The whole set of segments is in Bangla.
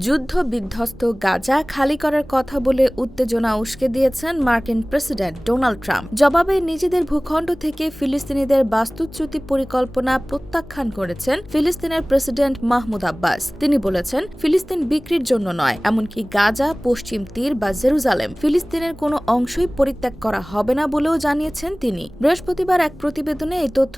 যুদ্ধ বিধ্বস্ত গাজা খালি করার কথা বলে উত্তেজনা উস্কে দিয়েছেন মার্কিন প্রেসিডেন্ট ডোনাল্ড ট্রাম্প। জবাবে নিজেদের ভূখণ্ড থেকে ফিলিস্তিনিদের বাস্তুচ্যুতি পরিকল্পনা প্রত্যাখ্যান করেছেন ফিলিস্তিনের প্রেসিডেন্ট মাহমুদ আব্বাস। তিনি বলেছেন, ফিলিস্তিন বিক্রির জন্য নয়, এমনকি গাজা, পশ্চিম তীর বা জেরুজালেম ফিলিস্তিনের কোনো অংশই পরিত্যাগ করা হবে না বলেও জানিয়েছেন তিনি। বৃহস্পতিবার এক প্রতিবেদনে এই তথ্য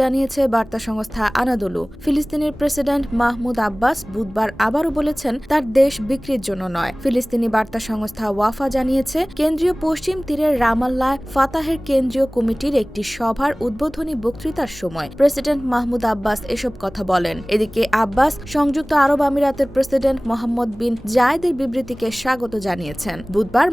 জানিয়েছে বার্তা সংস্থা আনাদোলু। ফিলিস্তিনের প্রেসিডেন্ট মাহমুদ আব্বাস বুধবার আবারও বলেছেন, তার দেশ বিক্রির জন্য নয়। ফিলিস্তিনি বার্তা সংস্থা ওয়াফা জানিয়েছে, কেন্দ্রীয় পশ্চিম তীরের রামাল্লায় ফাতাহের কেন্দ্রীয় কমিটির একটি সভার উদ্বোধনী বক্তৃতার সময় প্রেসিডেন্ট মাহমুদ আব্বাস এসব কথা বলেন। এদিকে আব্বাস সংযুক্ত আরব আমিরাতের প্রেসিডেন্ট মোহাম্মদ বিন জায়েদের বিবৃতিকে স্বাগত জানিয়েছেন। বুধবার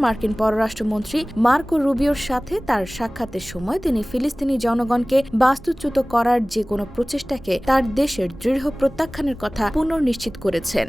মার্কিন পররাষ্ট্রমন্ত্রী মার্কো রুবিওর সাথে তার সাক্ষাতের সময় তিনি ফিলিস্তিনি জনগণকে বাস্তুচ্যুত করার যে কোনো প্রচেষ্টাকে তার দেশের দৃঢ় প্রত্যাখ্যানের কথা পুনর্নিশ্চিত করেছেন।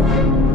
thank you